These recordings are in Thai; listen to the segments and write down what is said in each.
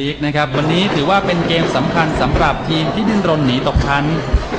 ลีกนะครับ วันนี้ถือว่าเป็นเกมสำคัญสำหรับทีมที่ดิ้นรนหนีตกชั้น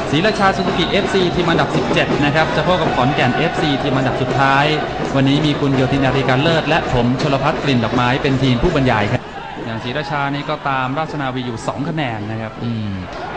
ศรีราชาซูซูกิ FC ทีมอันดับ 17 นะครับจะพบกับขอนแก่น FC ทีมอันดับสุดท้าย วันนี้มีคุณโยธินาริการเลิศ และผมชลพัฒน์กลิ่นดอกไม้เป็นทีมผู้บรรยายครับ อย่างศรีราชานี่ก็ตามราชนาวีอยู่ 2 คะแนนนะครับ อืม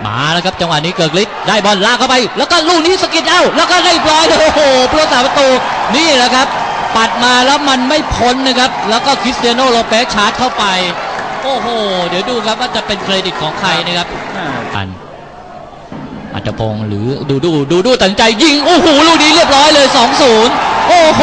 มาแล้วครับจังหวะนี้เกิกฤทธิ์ได้บอลลากเข้าไป แล้วก็ลูกนี้สกิดเอาแล้วก็ได้บอยเลโอ้โหผู้รักษาประตูนี่แหละครับ ปัดมาแล้วมันไม่พ้นนะครับ แล้วก็คริสเตียโนโลเปสชาร์จเข้าไป โอ้โห เดี๋ยวดูครับว่าจะเป็นเครดิตของใครนะครับอันอัจพงศ์หรือดูดูดูดูตัดสินใจยิง โอ้โห ลูกนี้เรียบร้อยเลย 2-0 โอ้โห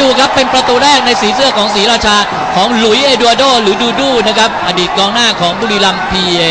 ดูครับเป็นประตูแรกในสีเสื้อของศรีราชา ของหลุยส์เอดัวโด หรือดูดูนะครับ อดีตกองหน้าของบุรีรัมย์พีเอ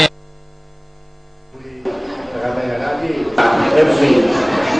นะครับในฐานะที่เอฟซี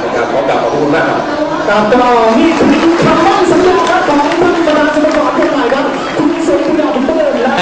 นะครับขอกลับขอบคุณมากครับกับต่อนี่คือคำมั่นสัญญา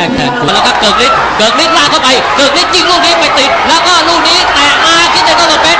กแทนตัวแล้วครับเกิกฤทธิ์เกิกฤทธิ์ลากเข้าไป เกิกฤทธิ์ยิงลูกนี้ไปติด แล้วก็ลูกนี้แตะมาคิดจะก็โลเปส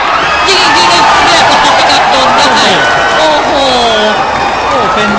ยิงอีกทีหนึงเรียบร้อยครับโดนได้โอ้โหโอ้เป็น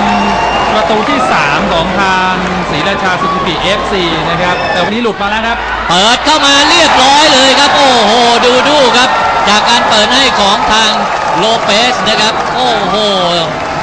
ประตูที่ 3 ของทางศรีราชาซูซูกิ FC นะครับ แต่วันนี้หลุดมาแล้วครับ เปิดเข้ามาเรียบร้อยเลยครับ โอ้โห ดูดูครับ จากการเปิดให้ของทางโลเปสนะครับ โอ้โห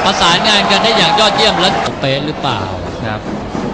ประสานงานกันได้อย่างยอดเยี่ยมแล้วโลเปสหรือเปล่าครับ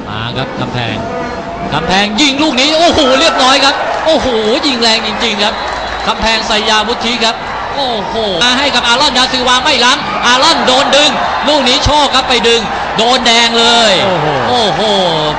มาครับกำแพงกำแพงยิงลูกนี้โอ้โหเรียบร้อยครับ โอ้โหยิงแรงจริง ๆ ครับกำแพงใส่ยาวุฒิครับโอ้โหมาให้กับอารอนยาซิวาไม่ล้ำอารอนโดนดึง ลูกนี้โชคครับไปดึง โดนแดงเลย โอ้โหโอ้โห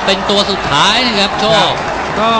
เป็นตัวสุดท้ายนะครับโชค ก็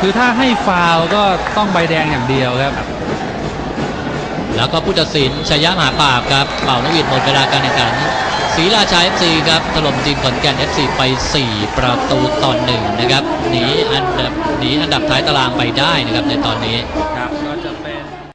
คือถ้าให้ฟาวล์ก็ต้องใบแดงอย่างเดียวครับ แล้วก็ผู้ตัดสินชยะมหาปราบครับเป่านกหวีดหมดเวลาการแข่งขันศรีราชา FC ครับถล่มทีมขอนแก่น FC ไป 4 ประตูต่อหนึ่งนะครับหนีอันดับหนีอันดับท้ายตารางไปได้นะครับในตอนนี้ครับก็จ